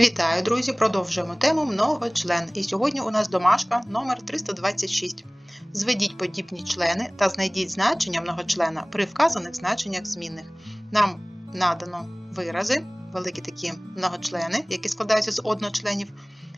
Вітаю, друзі! Продовжуємо тему многочлен. І сьогодні у нас домашка номер 326. Зведіть подібні члени та знайдіть значення многочлена при вказаних значеннях змінних. Нам надано вирази, великі такі многочлени, які складаються з одночленів,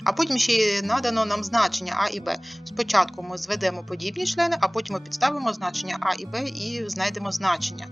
а потім ще надано нам значення А і Б. Спочатку ми зведемо подібні члени, а потім ми підставимо значення А і Б і знайдемо значення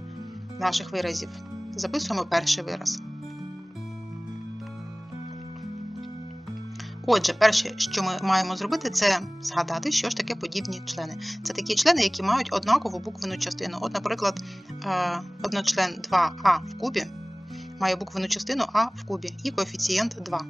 наших виразів. Записуємо перший вираз. Отже, перше, що ми маємо зробити, це згадати, що ж таке подібні члени. Це такі члени, які мають однакову буквену частину. От, наприклад, е, одночлен 2а в кубі має буквену частину А в кубі і коефіцієнт 2.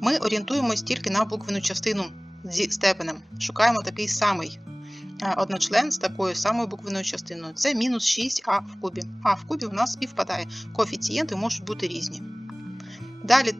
Ми орієнтуємось тільки на буквену частину зі степенем. Шукаємо такий самий е, одночлен з такою самою буквеною частиною. Це мінус 6а в кубі. А в кубі у нас співпадає. Коефіцієнти можуть бути різні. Далі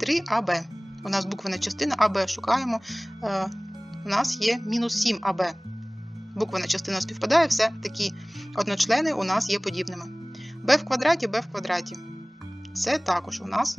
3аб. У нас буквена частина АБ шукаємо. Е, у нас є мінус 7 АБ. Буквена частина співпадає, все такі одночлени у нас є подібними. Б в квадраті, Б в квадраті. Це також у нас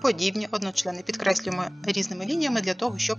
подібні одночлени. Підкреслюємо різними лініями для того, щоб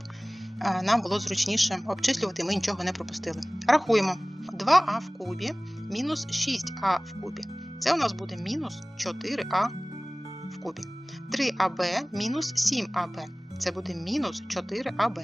е, нам було зручніше обчислювати, ми нічого не пропустили. Рахуємо 2а в кубі мінус 6а в кубі. Це у нас буде мінус 4а в кубі. 3АБ мінус 7АБ. Це буде мінус 4АБ.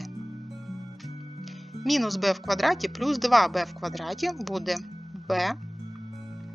Мінус b в квадраті плюс 2b в квадраті буде b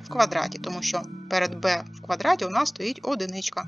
в квадраті, тому що перед b в квадраті у нас стоїть одиничка.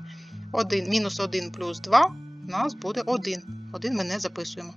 1, мінус 1 плюс 2 у нас буде 1. 1 ми не записуємо.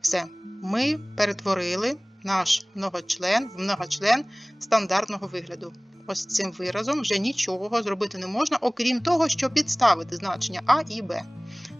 Все. Ми перетворили наш многочлен в многочлен стандартного вигляду ось цим виразом вже нічого зробити не можна, окрім того, щоб підставити значення А і Б.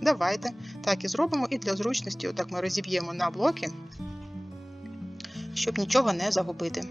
Давайте так і зробимо, і для зручності отак ми розіб'ємо на блоки, щоб нічого не загубити.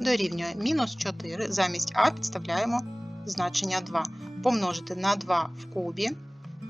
Дорівнює мінус 4, замість А підставляємо значення 2. Помножити на 2 в кубі.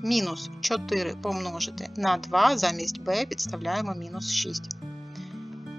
Мінус 4 помножити на 2, замість b підставляємо мінус 6.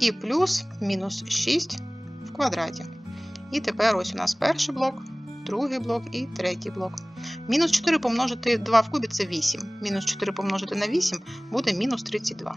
І плюс мінус 6 в квадраті. І тепер ось у нас перший блок, другий блок і третій блок. Мінус 4 помножити 2 в кубі це 8. Мінус 4 помножити на 8 буде мінус 32.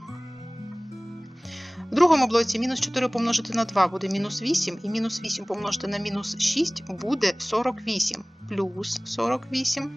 В другому блоці мінус 4 помножити на 2 буде мінус 8, і мінус 8 помножити на мінус 6 буде 48 плюс 48.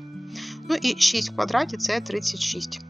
Ну і 6 в квадраті це 36.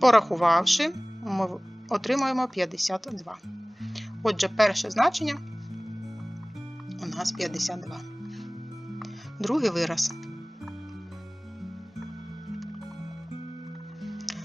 Порахувавши, ми отримаємо 52. Отже, перше значення у нас 52. Другий вираз.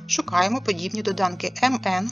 Шукаємо подібні доданки МН,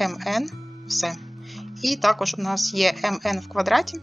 МН, все. І також у нас є МН в квадраті,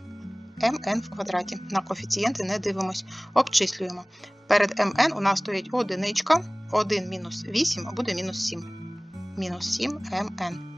МН в квадраті. На коефіцієнти не дивимось, обчислюємо. Перед МН у нас стоїть одиничка, 1 мінус 8 буде мінус 7. Мінус 7 МН.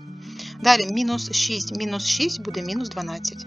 Далі мінус 6 мінус 6 буде мінус 12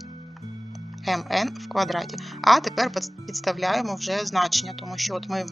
mn в квадраті. А тепер підставляємо вже значення, тому що от ми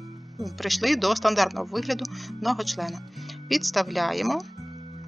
прийшли до стандартного вигляду многочлена. Підставляємо,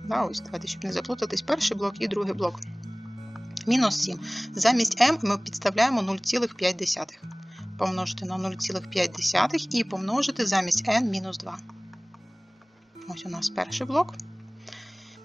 да, ось давайте, щоб не заплутатись, перший блок і другий блок. Мінус 7. Замість m ми підставляємо 0,5. Помножити на 0,5 і помножити замість n мінус 2. Ось у нас перший блок.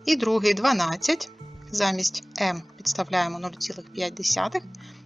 І другий 12. Замість m підставляємо 0,5,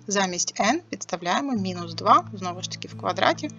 замість n підставляємо мінус 2, знову ж таки, в квадраті.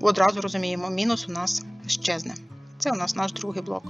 Одразу розуміємо, мінус у нас щезне. Це у нас наш другий блок.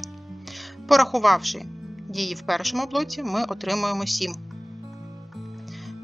Порахувавши дії в першому блоці, ми отримуємо 7.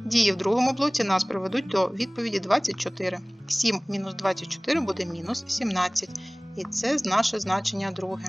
Дії в другому блоці нас приведуть до відповіді 24. 7 мінус 24 буде мінус 17. І це наше значення друге.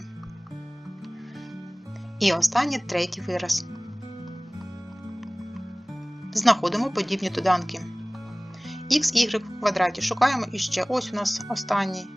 І останній третій вираз. Знаходимо подібні доданки. xy в квадраті. Шукаємо іще. Ось у нас останній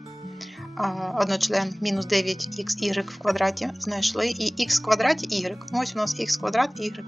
одночлен мінус 9xy в квадраті. Знайшли. І х в квадраті y. Ось у нас х квадрат y.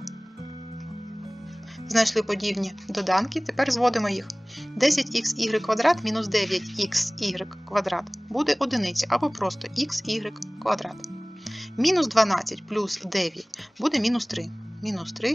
Знайшли подібні доданки. Тепер зводимо їх. 10xy квадрат мінус 9xy квадрат буде одиниця або просто xy квадрат. Мінус 12 плюс 9 буде мінус 3. Мінус 3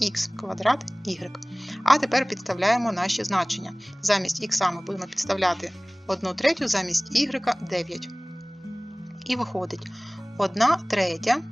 х квадрат y. А тепер підставляємо наші значення. Замість х ми будемо підставляти 1 третю, замість y 9. І виходить 1 третя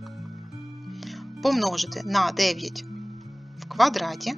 помножити на 9 в квадраті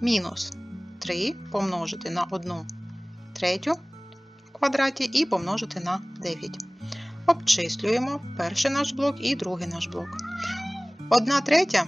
мінус 3 помножити на 1 третю в квадраті і помножити на 9. Обчислюємо перший наш блок і другий наш блок. 1 третя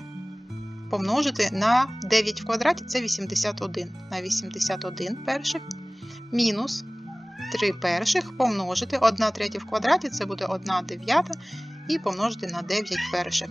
помножити на 9 в квадраті це 81. На 81 перших мінус 3 перших помножити 1 третя в квадраті це буде 1 дев'ята і помножити на 9 перших.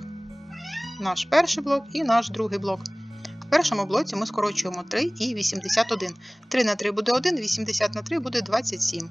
Наш перший блок і наш другий блок. В першому блоці ми скорочуємо 3 і 81. 3 на 3 буде 1, 80 на 3 буде 27.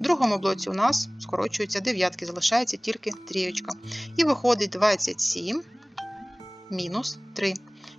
В другому блоці у нас скорочуються дев'ятки, залишається тільки трієчка. І виходить 27 мінус 3.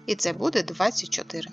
І це буде 24.